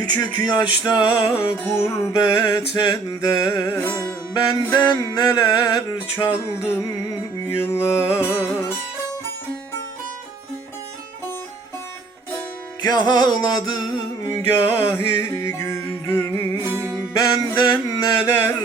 Küçük yaşta gurbet elde Benden neler çaldın yıllar. Gah ağladın gahi güldün Benden neler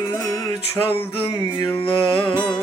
çaldın yıllar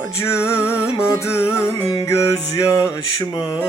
Acımadın gözyaşıma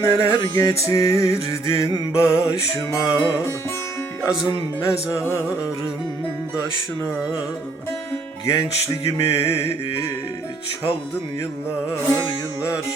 Neler getirdin başıma? Yazın mezarın taşına Gençliğimi çaldın yıllar yıllar.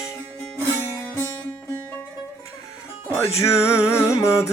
Acımadın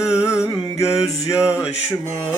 gözyaşıma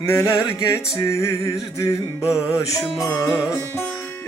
Neler getirdin başıma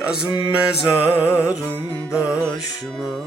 Yazın mezarın taşına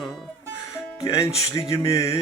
Gençliğimi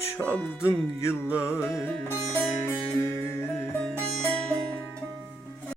çaldın yıllar